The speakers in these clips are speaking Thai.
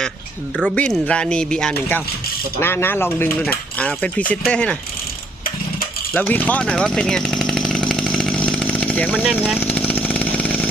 อะโรบินรานี BR 1 9น้าน้าลองดึงดูหน่อยอ่าเป็นพรีเซนเตอร์ให้หน่อยแล้ววิเคราะห์หน่อยว่าเป็นไง เสียงมันแน่นไหม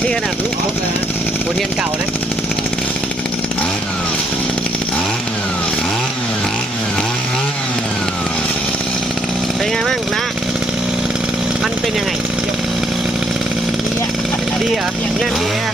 นี่ขนาดลูกพกเลยนะหัวเทียนเก่านะเป็นไงบ้างนะ มันเป็นยังไงดีเหรอแน่นดีอะ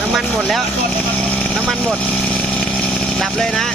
น้ำมัน หมดแล้ว น้ำมันหมด ดับเลยนะ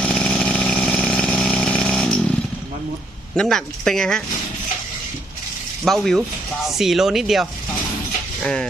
น้ำหนักเป็นไงฮะ เบาวิวสี่โลนิดเดียว อ่า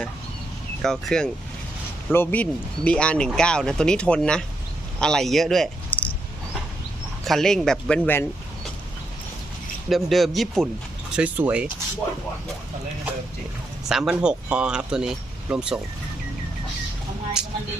ก็เครื่องโรบิน BR 1 9 นะ ตัวนี้ทนนะ อะไรเยอะด้วย คันเร่งแบบแว้นๆ เดิมๆ ญี่ปุ่น สวยๆสามพันหกพอครับตัวนี้รวมส่ง ทำไมมันดี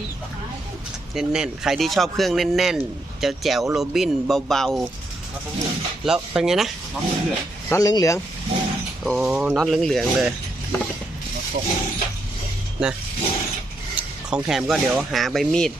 แน่นๆ ใครที่ชอบเครื่องแน่นๆแจ๋วแจ๋วๆโรบินเบาๆ แล้วเป็นไงนะน้องเหลืองน็อตเหลืองๆอ๋อน็อตเหลืองๆเลยน้องตกนะของแถมก็เดี๋ยวหาใบมีด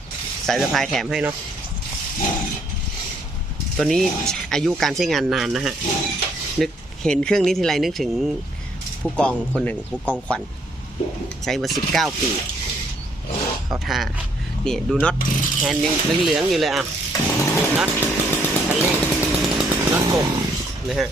สายสะพายแถมให้เนาะตัวนี้อายุการใช้งานนานนะฮะนึกเห็นเครื่องนี้ทีไรนึกถึงผู้กองคนหนึ่ง ผู้กองขวัญใช้มาสิบเก้าปี เขาท่านี่ดูน็อตแฮนยังเหลืองๆอยู่เลยอะน็อตคันเร่งน็อตกบนะฮะ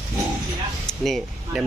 นี่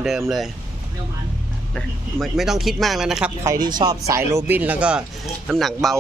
เดิมๆเลยเร็วมันะไม่ไม่ต้องคิดมากแล้วนะครับ ใครที่ชอบสายโรบิน แล้วก็น้ำหนักเบา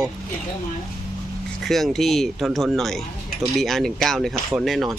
เครื่องที่ทนทนหน่อยตัว BR19 เนี่ยครับทนแน่นอน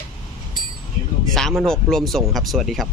3 6 0 0รวมส่งครับ สวัสดีครับ